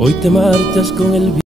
Hoy te marchas con el